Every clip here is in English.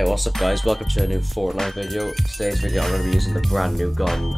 Hey, what's up guys? Welcome to a new Fortnite video. Today's video I'm going to be using the brand new gun.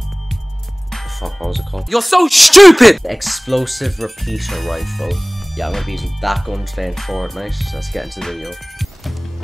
Fuck, what was it called? You're so stupid! The explosive repeater rifle. Yeah, I'm going to be using that gun today in Fortnite. So let's get into the video.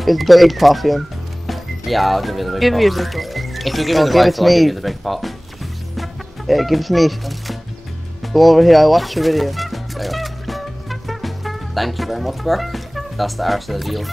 It's big coffee on. Yeah, I'll give you the big Give pot. me a If you give Oh, me the give it rifle, to I'll give me. you the big pot. Yeah, give it to me. Go over here, I watched your video. There you go. Thank you very much, Burke. That's the arse of the deal.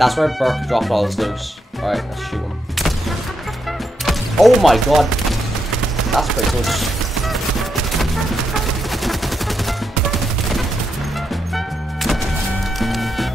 That's where Burke dropped all his loot. Alright, let's shoot him. Oh my god! That's pretty good.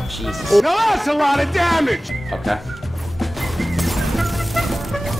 Jesus. No, that's a lot of damage! Okay.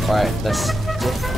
Alright, let's...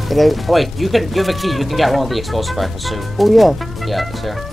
Get out. Oh wait, you can- you have a key, you can get one of the explosive rifles too. Oh yeah. Yeah, it's here.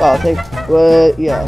Well, I'll take. Well, yeah.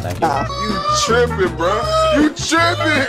Thank you. Ah, You tripping, bro. You tripping!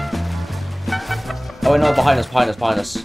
Oh wait, no, behind us, behind us, behind us.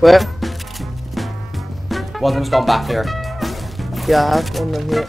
where? One of them's gone back here. Yeah, I have one of them here.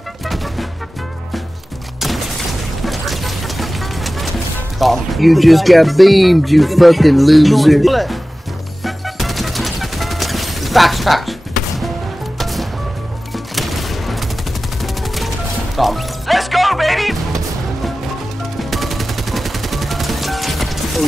Got him. You just got beamed, you fucking loser. Bullet. He's cracked, cracked. Got him. Let's go, baby!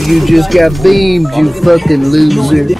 You just got beamed, you fucking loser.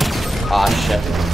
Ah, shit.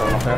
Going up here.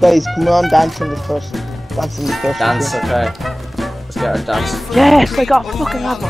Guys, come on, dance in this person. Dance in this person. Dance, okay. Let's get our dance. Yes, I got a fucking ammo.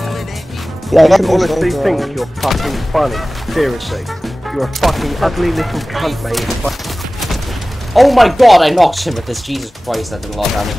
Yeah, I got You honestly think bro. you're fucking funny? Seriously. You're a fucking ugly little cunt, mate. Oh my god, I knocked him with this. Jesus Christ, that did a lot of damage.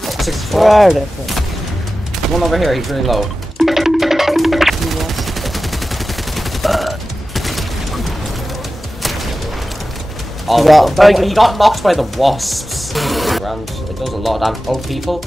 Where 64. are they? from? One over here, he's really low. Oh, He got- but he got knocked by the wasps. Grand. It does a lot of damage. Oh, people.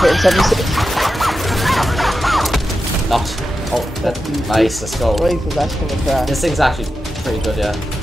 Hitting 76. Knocked. Oh, that, nice. Let's go. Rifle, that's gonna crash. This thing's actually pretty good, yeah.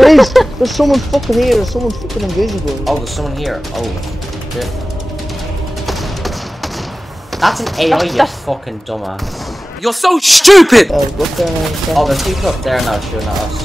There is! There's someone fucking here, there's someone fucking invisible. Oh, there's someone here. Oh, here. That's an AI, you that's- fucking dumbass. You're so stupid! Uh, go up there Oh, there's people up there now shooting at us.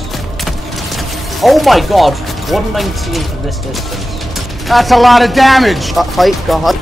Oh my god, 119 from this distance. That's a lot of damage! Got height, got height.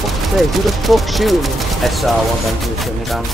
Fuck's sake, who the fuck shooting me? It's uh, one of them who's shooting me down.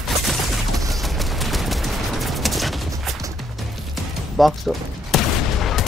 Boxed up.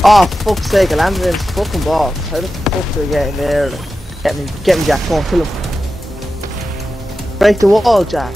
Oh, fuck's sake, I landed in his fucking box. How the fuck do I get in there? Like, get me, get me, Jack, come on, kill him. Break the wall, Jack.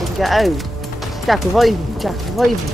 We can get out. Jack, revive me, Jack, revive me.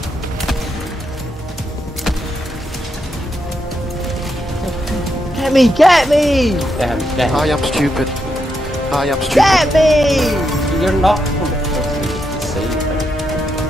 Get me, get me! Get him, get. I am stupid. I am stupid. Get me! You're not going to save me.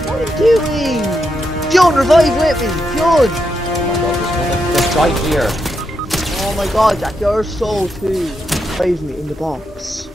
What are you doing? Bjorn, revive with me! Bjorn! Oh my god, there's another. There's right here. Oh my god, Jack, you're so too. Revive me in the box.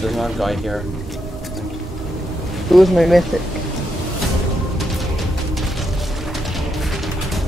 There's another guy here. Who's my mythic?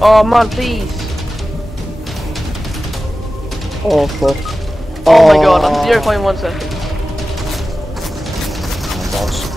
Oh man, please. Oh fuck. Oh, my god, I'm 0.1 seconds. Oh my god.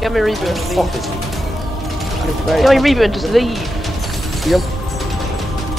Get me reboot, Fuck please. is he? It's very Get me reboot and just leave.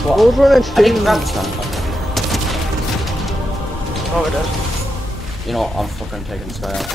What? Who's running I didn't things? grab this. Oh, we're dead. You know, what, I'm fucking taking this guy out.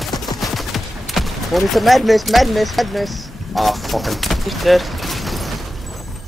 What is the madness, madness, madness? Ah, fucking. He's dead.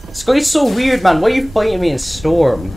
This guy's so weird, man. Why are you fighting me in Storm?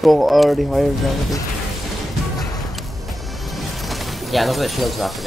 Bro, already hired remedy. Yeah, look at the shields I'm after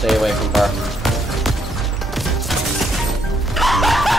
Stay away from her.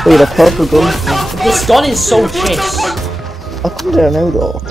Wait, a purple gun. This gun is so shit. I'll come there now though.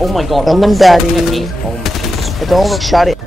Oh my god. Come on, daddy. Oh Jesus. I don't want shot it.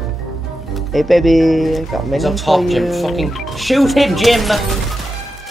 Hey baby, I got He's many up top, Jim. you. Fucking shoot him, Jim.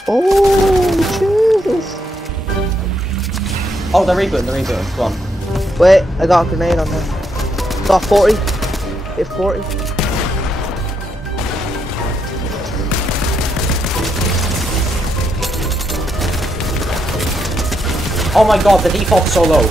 Oh, Jesus. Oh, they're rebooting. They're rebooting. Go on. Wait, I got a grenade on there. Got 40. Hit 40. Oh my god, the default's so low.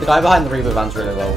The guy behind the reboot van's really low.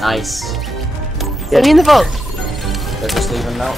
Nice. Are we in the vault? They're just leaving now.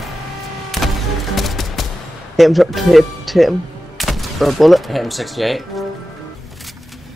Hit him, to, hit, hit him. For a bullet. Hit him 68.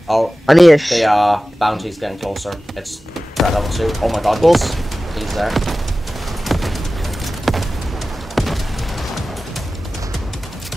Oh, I need a the sh- uh, bounty's getting closer. It's red level 2. Oh my god, he's, he's there.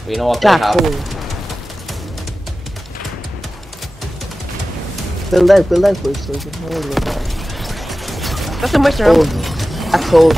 We know what Jack, they hold have. on. Build out, build out, boys, so we can hold it. That's a moisture Hold. That's hold.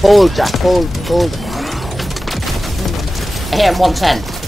Hold, Jack, hold, hold. I hit him 110.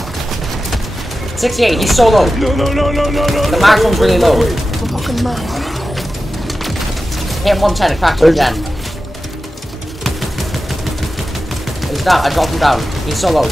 68, he's so low. No, no, no, no, no, no. The maximum's really low. Fucking man. Hit him 110, I cracked him again. He's down, I dropped him down. He's so low.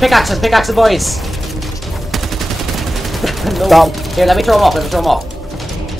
Pickaxe him, pickaxe the boys! no. Stop. Here, let me throw him off, let me throw him off.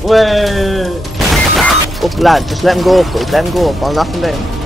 Way! Up, lad, just let him go up, let him go up, I'll knock him down.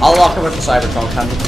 I'll lock him with the Cybertron Cannon.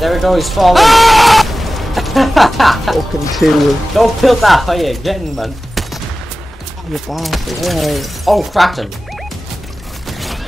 There we go, he's falling. Ah! Fucking two. Don't build that high again, man. Oh, you bastard. Hey. Oh, cracked him.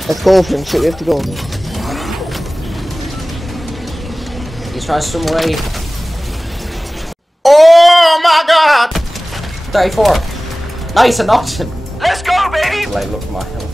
Let's go for him, shit, we have to go. He's trying to swim away. Oh my god! 34. Nice, I knocked him. Let's go, baby! Like, look at my health.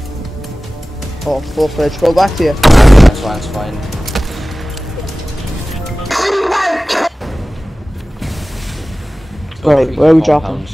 Oh, fuck, let's go back to you. That's fine, it's fine. Right, where are we compound.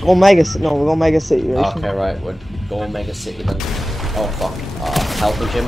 Go Mega City, no, we're going Mega City, right? Okay, right, we're going Mega City then. Oh, fuck. Uh, help me, Jim.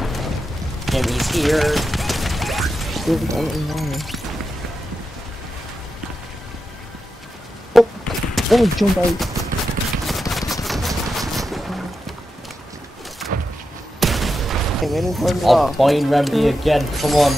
Jim, he's here. Still don't know. Oh, don't jump out. Hey, man, it's hard I'll off. bind Remedy again, come on.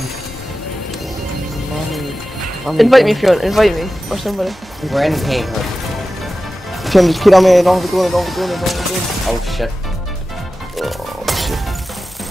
Mommy. Mommy, Invite me if you want. Invite me. Or somebody. We're in pain here. Kim, just kid on me, don't have to go in, don't have to go in, don't have to go in. Oh, shit.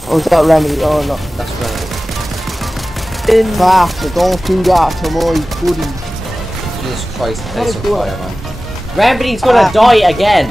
Oh, is that remedy? Oh, no. That's Remedy. In. Bastard, don't do that to my goodies. Jesus Christ, the place Oh, fire, man. Remedy's gonna Ah. die again!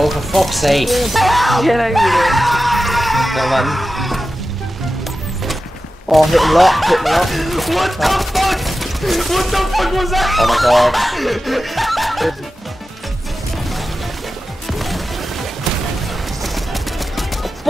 Oh, for fuck's sake. Get out of here. Come on. Oh, hit him lot, hit him lot. What the fuck? What the fuck was that? Oh my god.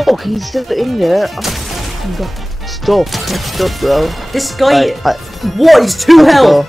Fuck, he's still in there. Oh, I fucking got stuck, touched up, bro. This guy, I, I, what? He's two I health!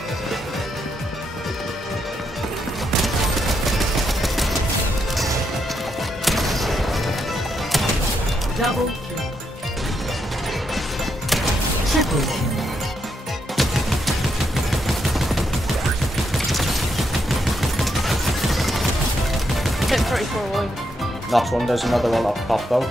Hit 34 wide. Knocked one, there's another one up top though.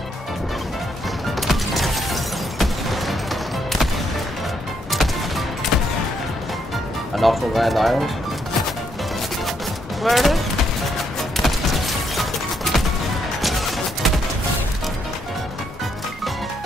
I knocked one guy on the island. Where are they?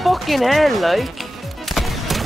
Fucking hell, like.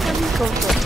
Where did come from?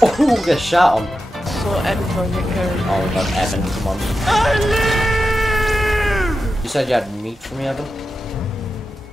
Oh, get shot on. So Evan's gonna get carried. Oh my god, Evan, come on. I live! You said you had meat for me, Evan?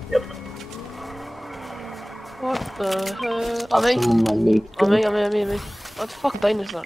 Yep. What the hell? On me, on me, on me, on me, on me. What the fuck dinosaur?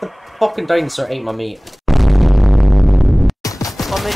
Fucking dinosaur ate my meat. On me.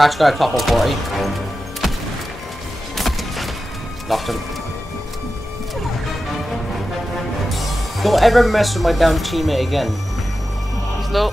Crash guy top of 40. Knocked him. Don't ever mess with my damn teammate again. He's low.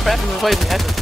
Crap, I'm avoiding Evan.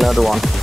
Another one.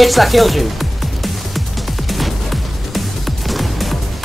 Bitch that killed you.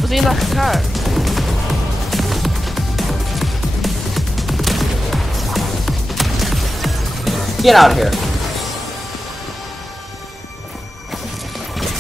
Was he in that car? Get out of here.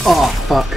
Oh, fuck.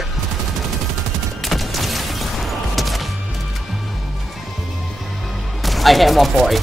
I hit him 140.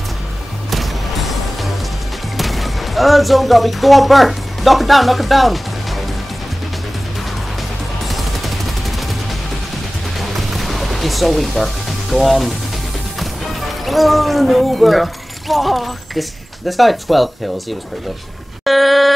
Uh, zone got me. Go on, Burr. Knock him down, knock him down. He's so weak, Burr. Go on. Oh, no, Burr. Fuck! This, this guy had 12 kills. He was pretty good. Why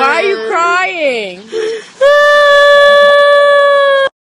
are you crying?